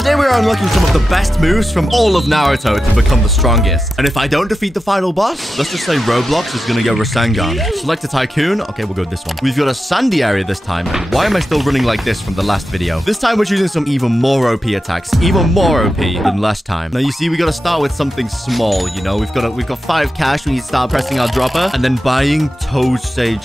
Today we are unlocking some of the best moves from all of Naruto to become the strongest. And if I don't defeat the final boss, let's just say Roblox is gonna go Rasengan. Select a Tycoon. Okay, we'll go with this one. We've got a sandy area this time. And why am I still running like this from the last video? This time we're choosing some even more OP attacks. Even more OP than last time. Now you see, we gotta start with something small, you know? We've got a, we've got five cash. We need to start pressing our dropper and then buying Toad Sage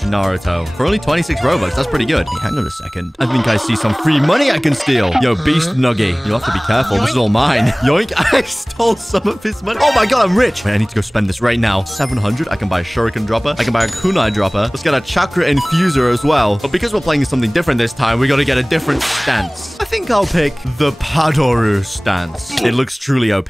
Naruto. For only 26 Robux, that's pretty good. Hey, hang on a second. I think I see some free money I can steal. Yo, Beast Nuggy. You'll to be careful. This is all mine. Yoink. I stole some of his money. Oh my god, I'm rich. Wait, I need to go spend this right now. 700. I can buy a Shuriken dropper. I can buy a Kunai dropper. Let's get a Chakra Infuser as well. But because we're playing something different this time, we got to get a different stance. I think I'll pick the Padoru stance. It looks truly OP.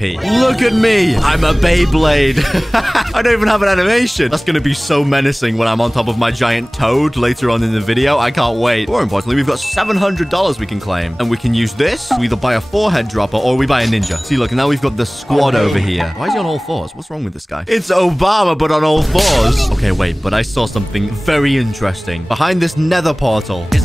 Look at me. I'm a Beyblade. I don't even have an animation. That's going to be so menacing when I'm on top of my giant toad later on in the video. I can't wait. More importantly, we've got $700 we can claim. And we can use this to either buy a forehead dropper or we buy a ninja. See, look, now we've got the squad oh, over here. Why is he on all fours? What's wrong with this guy? It's Obama, but on all fours. Okay, wait, but I saw something very interesting. Behind this nether portal is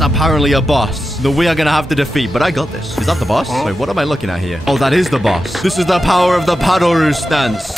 apparently a boss that we are going to have to defeat, but I got this. Is that the boss? Wait, what am I looking at here? Oh, that is the boss. This is the power of the Padoru stance.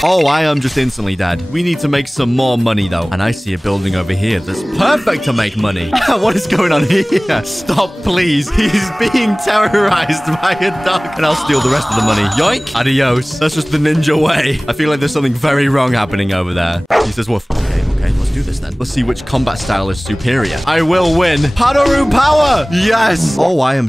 Oh, I am just instantly dead. We need to make some more money, though. And I see a building over here that's perfect to make money. what is going on here? Stop, please. He's being terrorized by a And I'll steal the rest of the money. Yoink. Adios. That's just the ninja way. I feel like there's something very wrong happening over there. He says, woof. Okay, okay. Let's do this then. Let's see which combat style is superior. I will win. Padoru power. Yes. Oh, I am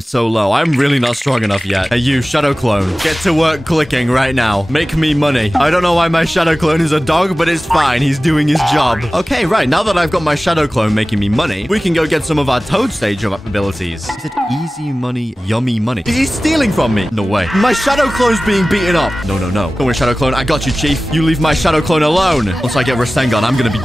so low. I'm really not strong enough yet. Hey, you, Shadow Clone. Get to work clicking right now. Make me money. I don't know why my shadow clone is a dog, but it's fine. He's doing his job. Okay, right. Now that I've got my shadow clone making me money, we can go get some of our toad sage abilities. Is it easy money, yummy money? Is he stealing from me? No way. My shadow clone's being beaten up. No, no, no. Don't shadow clone. I got you, chief. You leave my shadow clone alone. Once I get Rasengan, I'm going to be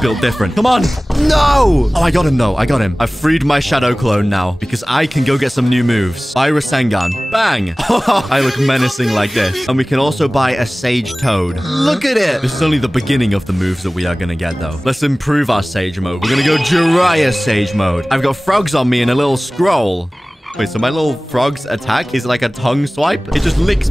built different. Come on. No. Oh, I got him, though. I got him. I've freed my shadow clone now because I can go get some new moves. Buy Rasengan. Bang. I look menacing like this. And we can also buy a sage toad. Look at it. This is only the beginning of the moves that we are going to get, though. Let's improve our Sage mode. We're going to go Jiraiya Sage mode. I've got frogs on me and a little scroll. Wait, so my little frog's attack is like a tongue swipe? It just licks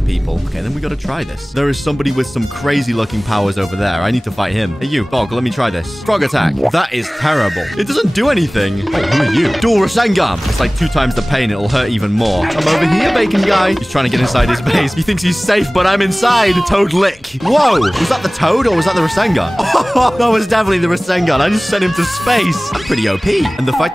people. Okay, then we gotta try this. There is somebody with some crazy looking powers over there. I need to fight him. Hey, you, dog, let me try this. Frog attack. That is terrible. It doesn't do anything. Oh, who are you? Dual Rasengan. It's like two times the pain. It'll hurt even more. I'm over here, bacon guy. He's trying to get inside his base. He thinks he's safe, but I'm inside. Toad lick. Whoa. Was that the toad or was that the Rasengan? Oh, that was definitely the Rasengan. I just sent him to space. I'm pretty OP. And the fact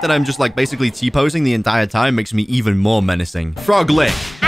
that I'm just like basically T-posing the entire time makes me even more menacing. Frog lick.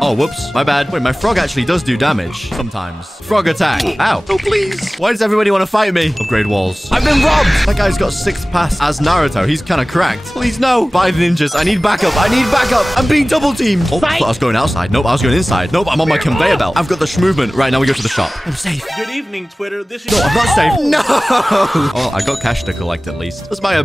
Oh, whoops. My bad. Wait, my frog actually does do damage sometimes. Frog attack. Oh, Ow. Oh, please. Why does everybody want to fight me? Upgrade walls. I've been robbed. That guy's got six pass as Naruto. He's kind of cracked. Please, no. Buy the ninjas. I need backup. I need backup. I'm being double teamed. Oh, I thought I was going outside. Nope, I was going inside. Nope, I'm on my conveyor belt. I've got the movement. Right, now we go to the shop. I'm safe. Good evening, Twitter. This is... No, I'm not safe. No. Oh, I got cash to collect at least. Let's buy a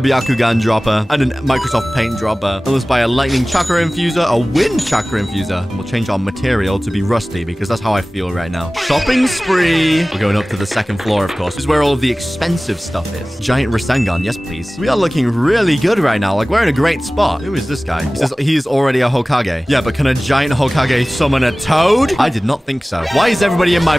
Byakugan dropper and a Microsoft Paint dropper. And let's buy a Lightning Chakra Infuser, a Wind Chakra Infuser. And we'll change our material to be rusty because that's how I feel right now. Shopping spree. We're going up to the second floor, of course. This is where all of the expensive stuff is. Giant Rasengan. Yes, please. We are looking really good right now. Like, we're in a great spot. Who is this guy? He says he is already a Hokage. Yeah, but can a giant Hokage summon a toad? I did not think so. Why is everybody in my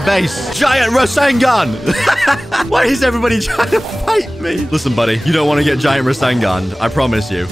base? Giant Rasengan! Why is everybody trying to fight me? Listen, buddy, you don't want to get giant Rasengan. I promise you.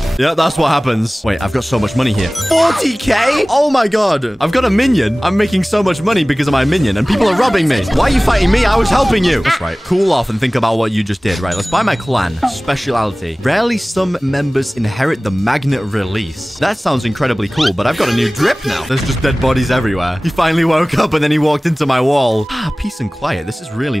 Yeah, that's what happens. Wait, I've got so much money here. 40k? Oh my god. I've got a minion. I'm making so much money because of my minion, and people are robbing me. Why are you fighting me? I was helping you. That's right. Cool off and think about what you just did. Right, let's buy my clan. Speciality. Rarely some members inherit the magnet release. That sounds incredibly cool, but I've got a new drip now. There's just dead bodies everywhere. He finally woke up and then he walked into my wall. Ah, peace and quiet. This is really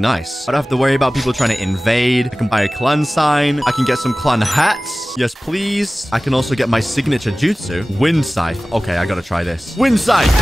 nice. I don't have to worry about people trying to invade. I can buy a clan sign. I can get some clan hats. Yes, please. I can also get my signature jutsu. Wind Scythe. Okay, I gotta try this. Wind Scythe!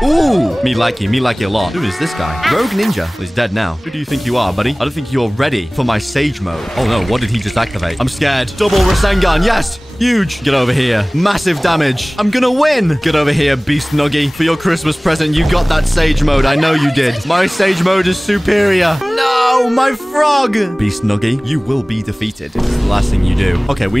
Ooh, me like you, me like you a lot. Who is this guy? Ah. Rogue Ninja. Well, he's dead now. Who do you think you are, buddy? I don't think you're ready for my Sage mode. Oh no, what did he just activate? I'm scared. Double Rasengan, yes! Huge. Get over here. Massive damage. I'm gonna win. Get over here, Beast Nuggy. For your Christmas present, you got that Sage mode. I know you did. My Sage mode is superior. No, Oh, my frog. Beast Nuggy, you will be defeated. It's the last thing you do. Okay, we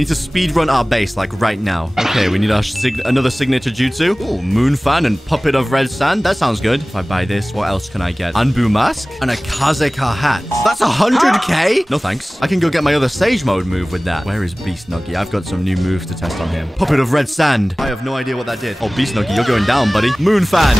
need to speed run our base, like right now. Okay, we need our sig another signature jutsu. Ooh, moon fan and puppet of red sand. That sounds good. If I buy this, what else can I get? Anbu mask and a Kazekage hat. That's 100k? No thanks. I can go get my other sage mode move with that. Where is Beast Nuggy? I've got some new moves to test on him. Puppet of red sand. I have no idea what that did. Oh, Beast Nuggy, you're going down, buddy. Moon fan.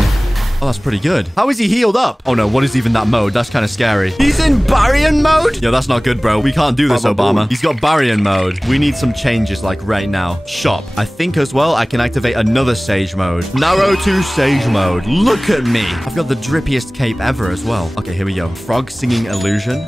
Oh, that's pretty good. How is he healed up? Oh, no. What is even that mode? That's kind of scary. He's in Baryon mode? Yo, that's not good, bro. We can't do this, Obama. He's got Baryon mode. We need some changes, like, right now. Shop. I think, as well, I can activate another Sage mode. Naruto Sage mode. Look at me. I've got the drippiest cape ever as well. Okay, here we go. Frog singing illusion.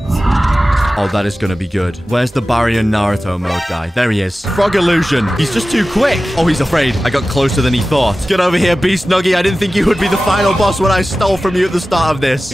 Oh, that is going to be good. Where's the Baryon Naruto mode guy? There he is. Frog illusion. He's just too quick. Oh, he's afraid. I got closer than he thought. Get over here, Beast Nuggy. I didn't think you would be the final boss when I stole from you at the start of this.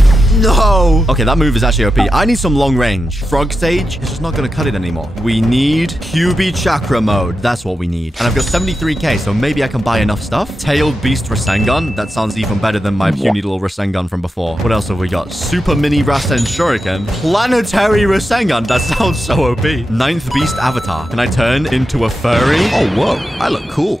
No. Okay, that move is actually OP. I need some long range. Frog Sage is just not going to cut it anymore. We need Kyuubi Chakra mode. That's what we need. And I've got 73k, so maybe I can buy enough stuff. Tailed Beast Rasengan. That sounds even better than my puny little Rasengan from before. What else have we got? Super Mini Rasen Shuriken. Planetary Rasengan. That sounds so OP. Ninth Beast Avatar. Can I turn into a furry? Oh, whoa. I look cool.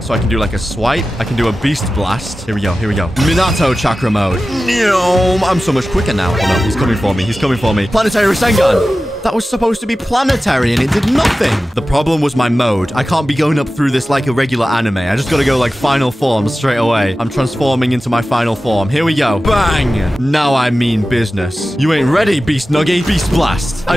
So I can do like a swipe. I can do a beast blast. Here we go. Here we go. Minato chakra mode. No, I'm so much quicker now. Oh no, he's coming for me. He's coming for me. Planetary Rasengan. That was supposed to be planetary and it did nothing. The problem was my mode. I can't be going up through this like a regular anime. I just gotta go like final form straight away. I'm transforming into my final form. Here we go. Bang! Now I mean business. You ain't ready, Beast Nuggy. Beast Blast. I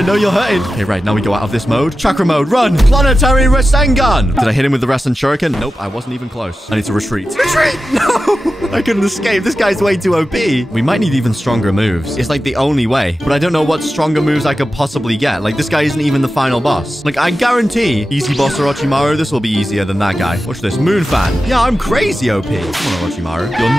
know you're hurting. Okay, right. Now we go out of this mode. Chakra mode. Run. Planetary Rasengan. Did I hit him with the Rasen Shuriken? Nope. I wasn't even close. I need to retreat. Retreat! No! I couldn't escape. This guy's way too OP. We might need even stronger moves. It's like the only way. But I don't know what stronger moves I could possibly get. Like, this guy isn't even the final boss. Like, I guarantee easy boss Orochimaru, this will be easier than that guy. Watch this. Moon fan. Yeah, I'm crazy OP. Come on, Orochimaru. You're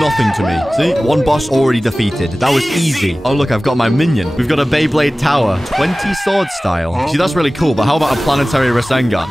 nothing to me. See? One boss already defeated. That was easy. Oh, look, I've got my minion. We've got a Beyblade Tower. 20 sword style. See, that's really cool, but how about a planetary Rasengan?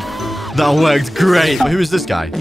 That worked great. But who is this guy?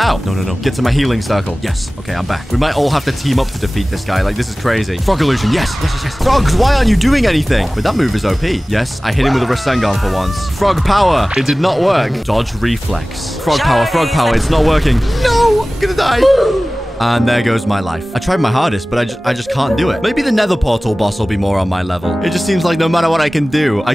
Ow. No, no, no. Get to my healing circle. Yes. Okay, I'm back. We might all have to team up to defeat this guy. Like, this is crazy. Frog illusion. Yes, yes, yes, yes. Frogs, why aren't you doing anything? But that move is OP. Yes, I hit him with a Rasengan for once. Frog power. It did not work. Dodge reflex. Frog power, frog power. It's not working. No, I'm gonna die. And there goes my life. I tried my hardest, but I just, I just can't do it. Maybe the nether portal boss will be more on my level. It just seems like no matter what I can do, I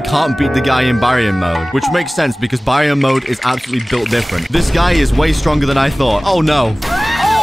can't beat the guy in Baryon mode. Which makes sense because Baryon mode is absolutely built different. This guy is way stronger than I thought. Oh no.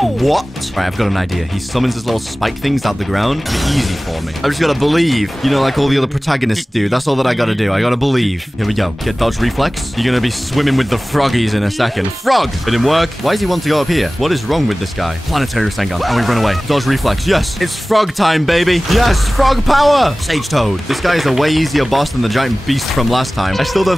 What? Right, I've got an idea. He summons his little spike things out the ground. Easy for me. I just gotta believe. You know, like all the other protagonists do. That's all that I gotta do. I gotta believe. Here we go. Get dodge reflex. You're gonna be swimming with the froggies in a second. Frog! It didn't work. Why does he want to go up here? What is wrong with this guy? Planetary Rasengan. And we run away. Dodge reflex. Yes! It's frog time, baby! Yes! Frog power! Sage Toad. This guy is a way easier boss than the giant beast from last time. I still don't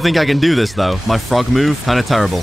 think I can do this, though. My frog move, kind of terrible.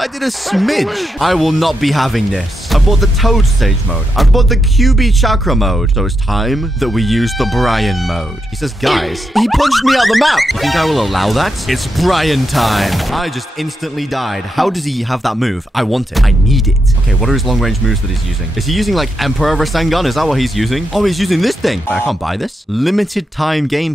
I did a smidge. I will not be having this. I bought the Toad Sage mode. I bought the Kyuubi Chakra mode. So it's time that we use the Brian mode. He says, guys, he punched me out of the map. You think I will allow that? It's Brian time. I just instantly died. How does he have that move? I want it. I need it. Okay, what are his long range moves that he's using? Is he using like Emperor Rasengan? Is that what he's using? Oh, he's using this thing. I can't buy this. Limited time game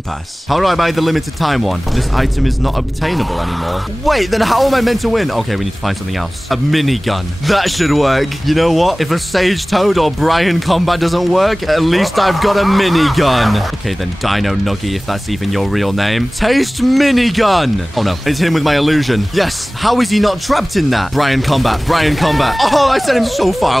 pass. How do I buy the limited time one? This item is not obtainable anymore. Wait, then how am I meant to win? Okay, we need to find something else. A minigun. That should work. You know what? If a Sage Toad or Brian combat doesn't work, at least I've got a minigun. Okay, then Dino Nuggy, if that's even your real name. Taste minigun. Oh, no. It's him with my illusion. Yes. How is he not trapped in that? Brian combat. Brian combat. Oh, I sent him so far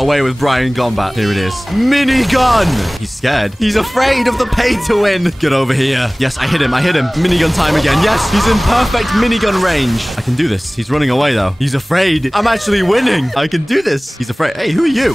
away with Brian combat. Here it is. Minigun. He's scared. He's afraid of the pay to win. Get over here. Yes, I hit him. I hit him. Minigun time again. Yes, he's in perfect minigun range. I can do this. He's running away, though. He's afraid. I'm actually winning. I can do this. He's afraid. Hey, who are you?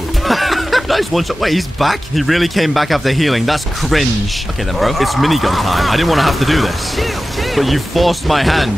nice one shot. Wait, he's back? He really came back after healing. That's cringe. Okay, then, bro. It's minigun time. I didn't want to have to do this. But you forced my hand.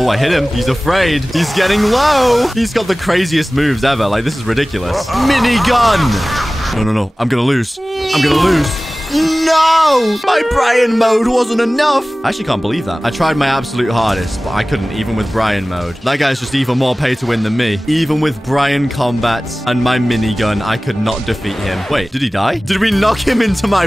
Oh, I hit him. He's afraid. He's getting low. He's got the craziest moves ever. Like, this is ridiculous. Minigun. No, no, no. I'm gonna lose. I'm gonna lose. No! My Brian mode wasn't enough. I actually can't believe that. I tried my absolute hardest, but I couldn't even with Brian mode. That guy's just even more pay to win than me. Even with Brian combat and my minigun, I could not defeat him. Wait, did he die? Did we knock him into my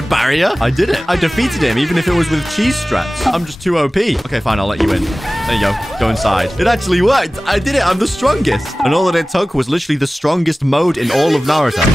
barrier? I did it. I defeated him, even if it was with cheese straps. I'm just too OP. Okay, fine. I'll let you in. There you go. Go inside. It actually worked. I did it. I'm the strongest. And all that it took was literally the strongest mode in all of Naruto.